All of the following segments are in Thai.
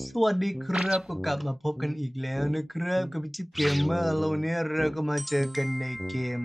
สวัสดีครับก็กลับมาพบกันอีกแล้วนะครับกับพี่จิ๊บเกมเมอร์แล้ววันนี้เราก็มาเจอกันในเกม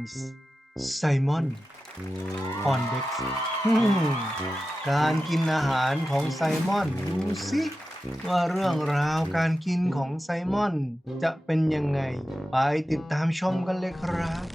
ไซมอนออนเด็กการกินอาหารของไซมอนดูสิว่าเรื่องราวการกินของไซมอนจะเป็นยังไง ไปติดตามชมกันเลยครับ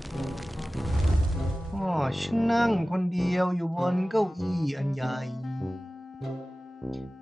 อ๋อฉันนั่งคนเดียวอยู่บนเก้าอี้อันใหญ่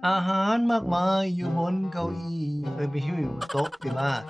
อาหารมากมายอยู่บนเก้าอี้เอ้ยไม่ใช่อยู่บนโต๊ะดีมาก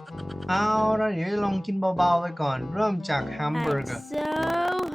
เอาละเดี๋ยวลองกินเบาๆไปก่อน เริ่มจากแฮมเบอร์ I'm เกอร์ so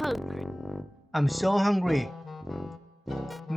hungry. I'm so hungry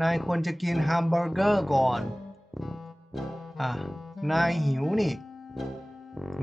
นายควรจะกินแฮมเบอร์เกอร์ก่อน อะ นายหิวนี่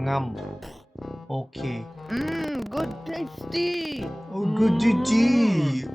งำโอเค Mmm, good tasty. โอ้กูจีจี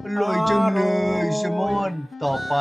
อร่อยจังเลยแซลมอนต่อไป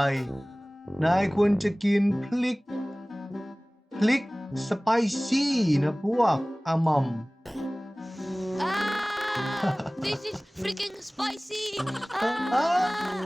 นายควรจะกินพริกพริกสไปซี่นะพวกอามัม Ah, this is freaking spicy. อ่า Ah.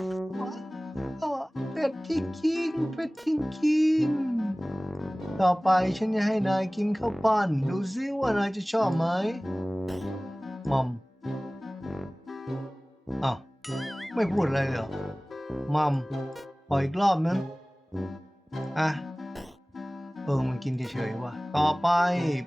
อ่าเป็ดที่คิงเป็ดที่คิงต่อไปฉันจะให้นายกินข้าวปั้น ดูซิว่านายจะชอบไหมมัมอ้าวไม่พูดอะไรเลยเหรอมัม ขออีกรอบนึงอะเออมันกินเฉยๆว่ะ ต่อไป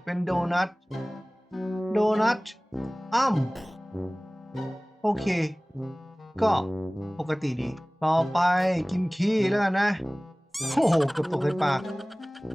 เป็นโดนัท โดนัทอ้ำโอเค ก็ปกติดี ต่อไปกินขี้แล้วกันนะ โอ้โหกระตกในปาก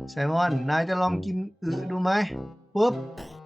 ไซมอน นายจะลองกินอึดูไหมปุ๊บ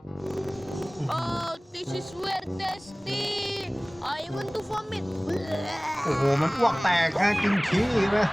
Oh, this is very tasty. I want to vomit. โอ้โห มันอ้วกแตกฮะกินขี้แล้ว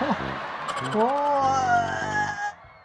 โอ้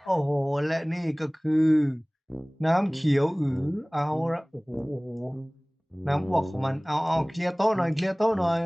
โอ้โห และนี่ก็คือ น้ำเขียวอือเอาละโอ้โหโอ้โหน้ำอ้วกของมันเอาเอาเคลียร์โต๊ะหน่อยเคลียร์โต๊ะหน่อย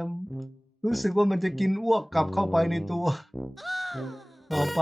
รู้สึกว่ามันจะกินอ้วกกลับเข้าไปในตัว ต่อไป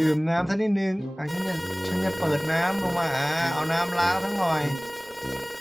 ดื่มน้ำสักนิดนึงอะฉันจะฉันจะเปิดน้ำลงมาอ่าเอาน้ำล้างทั้งหน่อย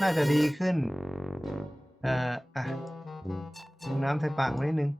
น่าจะดีขึ้น เอ่ออะน้ำใส่ปากมานิดนึง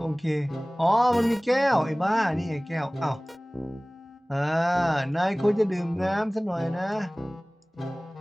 โอเค อ๋อ มันมีแก้วไอ้บ้า นี่ไงแก้วอ้าวอ่านายควรจะดื่มน้ำสักหน่อยนะ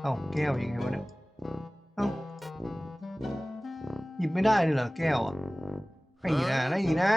เอ้าแก้วยังไงวะเนี่ย เอ้าหยิบไม่ได้เลยเหรอแก้วอะไอีกนะไอีกนะ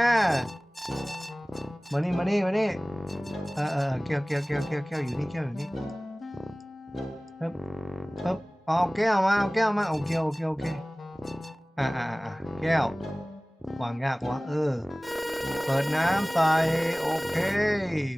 มานี่มานี่มานี่เออเออแก้วแก้วแก้วแก้วแก้วอยู่นี่แก้วอยู่นี่ปึ๊บปึ๊บเอาแก้วมาเอาแก้วมาโอเคโอเคโอเคอ่าอ่าอ่าแก้ววางยากวะเออ เปิดน้ำใส่โอเค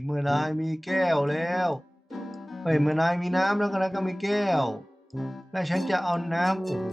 เมื่อนายมีแก้วแล้วเฮ้ยเมื่อนายมีน้ำแล้วก็นายก็มีแก้ว แล้วฉันจะเอาน้ำโอ้โห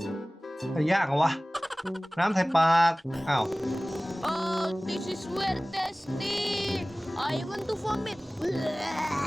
แต่ยากเหรอวะ น้ำใส่ปากอ้าว this is very tasty. I want to vomit.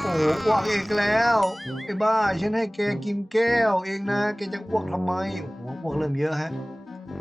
โอ้โหอ้วกอีกแล้วไอ้บ้าฉันให้แกกินแก้ว เองนะแกจะอ้วกทำไมโอ้โหอ้วกเริ่มเยอะฮะ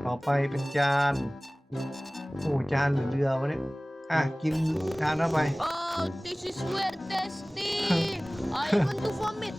ต่อไปเป็นจานโอ้จานหรือเรือวะเนี่ยอะกินจานเข้าไป Oh, this is very tasty. I want to vomit.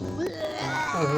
โอ้โห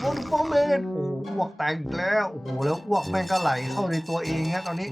ฟอนฟอมเมนโอ้โหอ้วกแตกอีกแล้วโอ้โหแล้วอ้วกแม่งก็ไหลเข้าในตัวเองฮะตอนนี้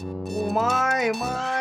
โอ้ไม่ไม่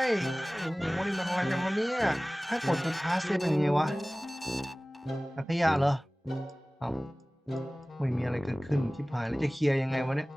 โอ้โหนี่มันอะไรกันวะเนี่ยถ้ากดตัวพาสเป็นยังไงวะอัขยะเหรอเอาไม่มีอะไรเกิดขึ้นที่ผ่ายแล้วจะเคลียร์ยังไงวะเนี่ย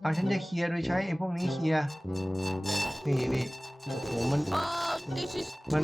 เอาฉันจะเคลียร์โดยใช้ไอ้พวกนี้เคลียร์นี่นี่โอ้โหมันมัน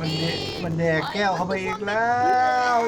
มันเดมันแดกแก้วเข้าไปอีกแล้ว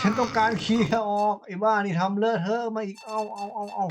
ฉันต้องการเคลียร์ออกไอ้บ้านี่ทำเลอะเทอะมาอีกเอาเอาเอาเอา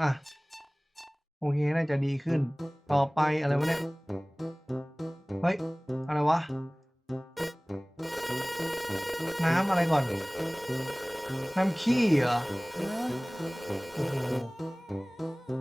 อะ โอเค น่าจะดีขึ้น ต่อไปอะไรวะเนี่ย เฮ้ย อะไรวะ น้ำอะไรก่อน น้ำขี้เหรอโอ้โห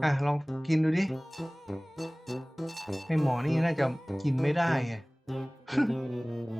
อะ ลองกินดูดิไอหมอนี่น่าจะกินไม่ได้ไง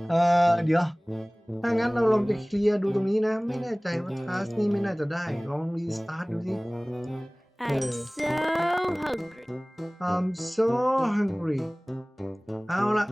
เออเดี๋ยว ถ้างั้นเราลองจะเคลียร์ดูตรงนี้นะ ไม่แน่ใจว่าทัสนี่ไม่น่าจะได้ ลองรีสตาร์ทดูสิ I'm so hungry. I'm so hungry เอาละ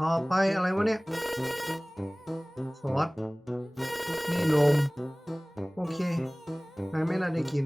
ต่อไปอะไรวะเนี่ย ซอส นี่นม โอเคนายไม่น่าได้กิน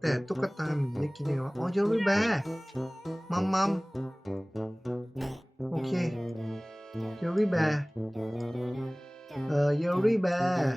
แต่ตุ๊กตาหมีได้กินยังไงวะอ๋อเจอรี่แบร์มัมมัม โอเคเยลลี่แบร์เอ่อเยลลี่แบร์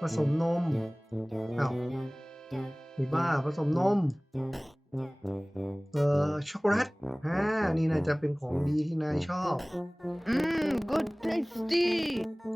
ผสมนมอ้าว มีบ้าผสมนม เอ่อ ช็อกโกแลตฮ่านี่น่าจะเป็นของดีที่นายชอบ Mmm, good tasty.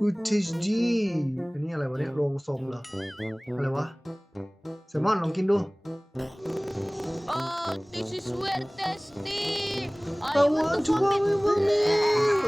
Good taste G อันนี้อะไรวะเนี่ยโรงศพเหรอ อะไรวะแซลมอนลองกินดู Oh, this is very tasty. I, I want, want to to vomit. vomit.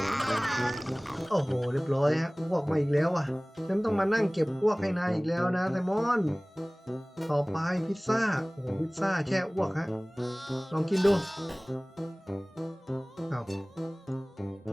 โอ้โห เรียบร้อยฮะอ้วกมาอีกแล้วอะ ฉันต้องมานั่งเก็บอ้วกให้นายอีกแล้วนะไซมอน ต่อไปพิซซ่า โอ้โหพิซซ่าแช่อ้วกฮะ ลองกินดูเอาไป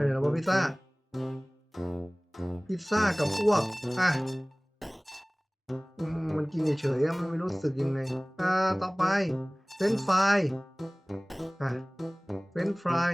ไหนแล้ววะพิซซ่า พิซซ่ากับอ้วก อะอืมมันกินเฉยๆอะมันไม่รู้สึกยังไง อ่า ต่อไปเป็นไฟรายอะเป็นฟราย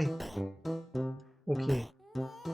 โอเค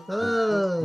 เออ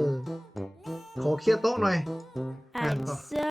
ขอเคลียร์โต๊ะหน่อย I'm Oh. so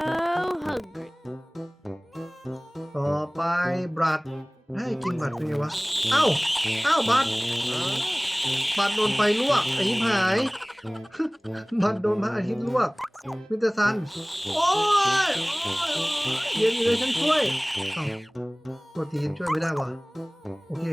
hungry. ่อไปบัตรให้กินบัตรเป็นไงวะเอ้าเอ้าบัตรบัตรโดนไฟลวกไอ้ิหาย บัตรโดนพระอาทิตย์ลวกมิตรซัน โอ้ยโอ้ยเย็นเลยฉันช่วยเอ้าตัวทีนช่วยไม่ได้วะโอเค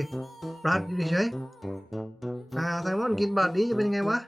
บัตรอยู่เฉยๆอ่าไซมอนกินบัตรนี้จะเป็นยังไงวะ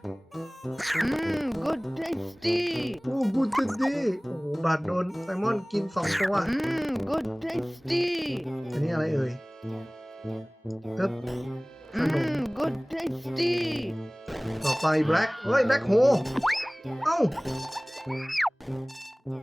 Mmm, good tasty. โอ้กูจะดีโอ้โหบาดโดนไซมอนกินสองตัว Mmm, good tasty. อันนี้อะไรเอ่ยเอ๊บขนม Mmm, good tasty. ต่อไปแบล็คเฮ้ยแบล็คโฮเอ้า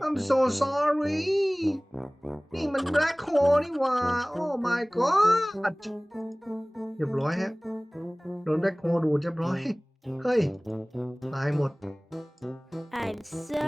I'm so sorry นี่มันแบล็คโฮนี่หว่า โอ้ my god เรียบร้อยฮะ โดนแบล็คโฮดูดเรียบร้อย เฮ้ย ตายหมด I'm so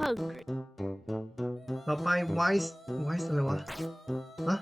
hungry. ต่อไปไวส์ไวส์อะไรวะฮะ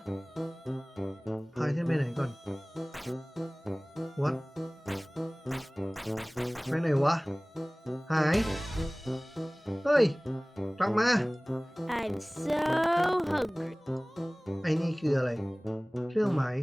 พายฉันไปไหนก่อนวัดไปไหนวะ หาย เฮ้ย กลับมา I'm so hungry. ไอ้นี่คืออะไร เครื่องหมาย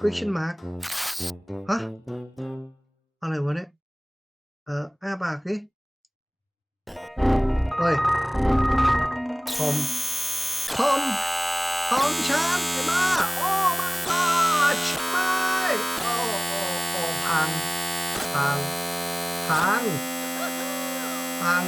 question mark ฮะ อะไรวะเนี่ย เอ่ออ้าปากสิเฮ้ยทอมทอมทอมฉันไอ้บ้าโอ้ my god ไม่โอ้โอ้โอ้พังพังพังพัง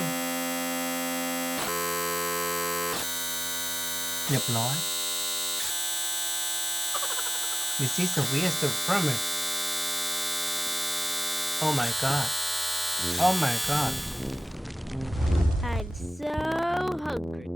เรียบร้อย This is the weirdest premise Oh my god Oh my god I'm so hungry.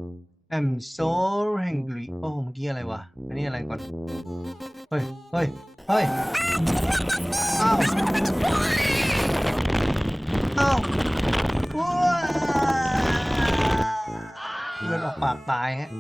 I'm so hungry โอ้เมื่อกี้อะไรวะ อันนี้อะไรก่อน เฮ้ย เฮ้ย เฮ้ย อ้าว อ้าวว้าเลือดออกปากตายฮะ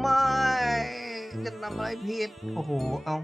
ไม่ จะทำอะไรผิด โอ้โห เอา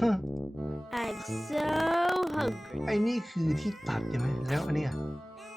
ฮึ I'm so hungry. ไอ้นี่คือที่ตัดใช่ไหม แล้วอันเนี้ย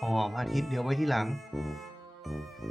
อ๋อพระอาทิตย์เดี๋ยวไว้ที่หลัง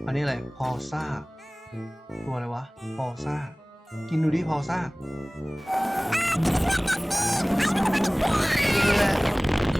อันนี้อะไร พอซ่า ตัวอะไรวะ พอซ่า กินดูดิพอซ่า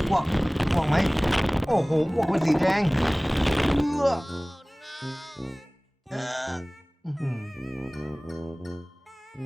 อ้วกอ้วกไหม โอ้โหอ้วกเป็นสีแดงเอื้อ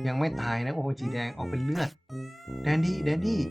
ยังไม่ตายนะโอ้โหสีแดงออกเป็นเลือด แดนดี้แดนดี้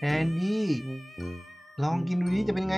แดนดี้ลองกินดูดิจะเป็นไง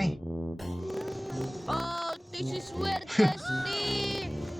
Oh, this is very tasty.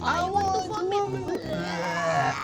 I want to vomit.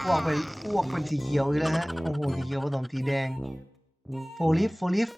อ้วกไปอ้วกเป็นสีเขียวอีกแล้วฮะโอ้โหสีเขียวผสมสีแดงโฟลิฟโฟลิฟ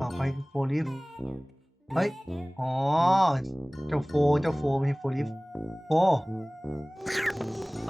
ต่อไปคือโฟลิฟ เฮ้ย อ๋อ เจ้าโฟ เจ้าโฟไม่ใช่โฟลิฟโฟ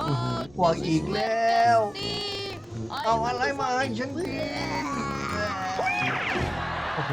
Oh, Wag this is very iglew. tasty. I เอา want อะไร to มาให้ vomit. ฉันกินโอ้โห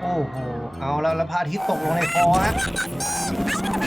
โอ้โห เอาแล้วแล้วพระอาทิตย์ตกลงในคอฮะ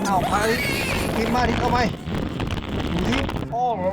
เอาพระอาทิตย์กินมาอาทิตย์เข้าไปดูสิโอ้โห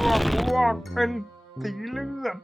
อ้วกอ้วกเป็น สีเลือด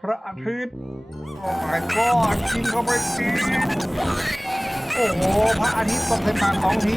พระอาทิตย์โอ้ my god กินเข้าไปกินโอ้โห พระอาทิตย์ตกใส่ปากสองที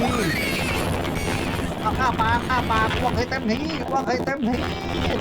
เอาอ้าปลาข้าปลากอ้วกให้เต็มที่พวกให้เต็มที่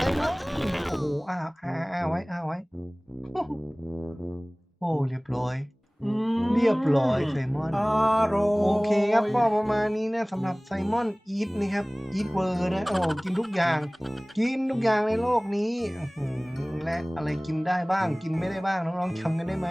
เต็มเลยโอ้โหอ้าอ้าวไว้อ้าไว้ โอ้เรียบร้อย เรียบร้อยไซมอนอร่อยโอเคครับก็ประมาณนี้นะสำหรับไซมอนอีทนะครับอีทเวอร์นะโอ้กินทุกอย่าง กินทุกอย่างในโลกนี้อื้อหือและอะไรกินได้บ้าง กินไม่ได้บ้างน้องๆจำกันได้ไหม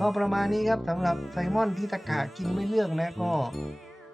ก็ประมาณนี้ครับสำหรับไซมอนที่ตะกะกินไม่เลือกนะก็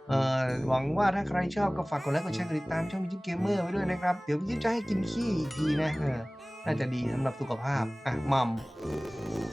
เอ่อหวังว่าถ้าใครชอบก็ฝากกดไลค์กดแชร์กดติดตามช่องวิจิเกมเมอร์ไว้ด้วยนะครับ เดี๋ยววิจิจะให้กินขี้อีกทีนะเออ น่าจะดีสำหรับสุขภาพ อะมัม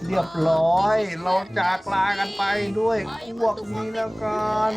เรียบร้อย เราจากลากันไปด้วยพวกนี้แล้วกัน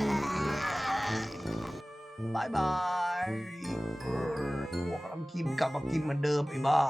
บายบายพวกน้ำกินกลับมากินเหมือนเดิมไอ้บ้า